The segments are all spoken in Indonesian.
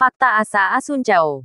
Fakta Asa Asuncao.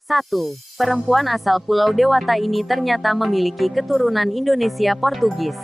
Satu, perempuan asal Pulau Dewata ini ternyata memiliki keturunan Indonesia Portugis.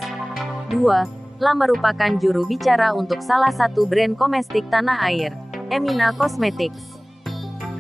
2. La merupakan juru bicara untuk salah satu brand komestik tanah air, Emina Cosmetics.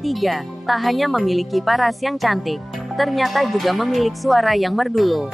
3. Tak hanya memiliki paras yang cantik, ternyata juga memiliki suara yang merdu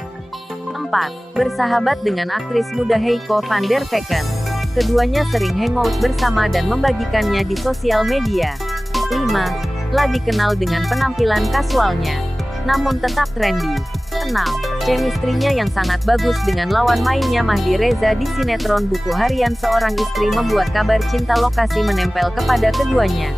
4. Bersahabat dengan aktris muda Heiko van der Vecken. Keduanya sering hangout bersama dan membagikannya di sosial media. 5. Lah dikenal dengan penampilan kasualnya, namun tetap trendy. 6. Chemistry-nya yang sangat bagus dengan lawan mainnya Mahdi Reza di sinetron buku harian seorang istri membuat kabar cinta lokasi menempel kepada keduanya.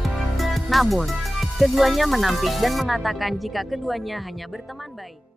Namun, keduanya menampik dan mengatakan jika keduanya hanya berteman baik.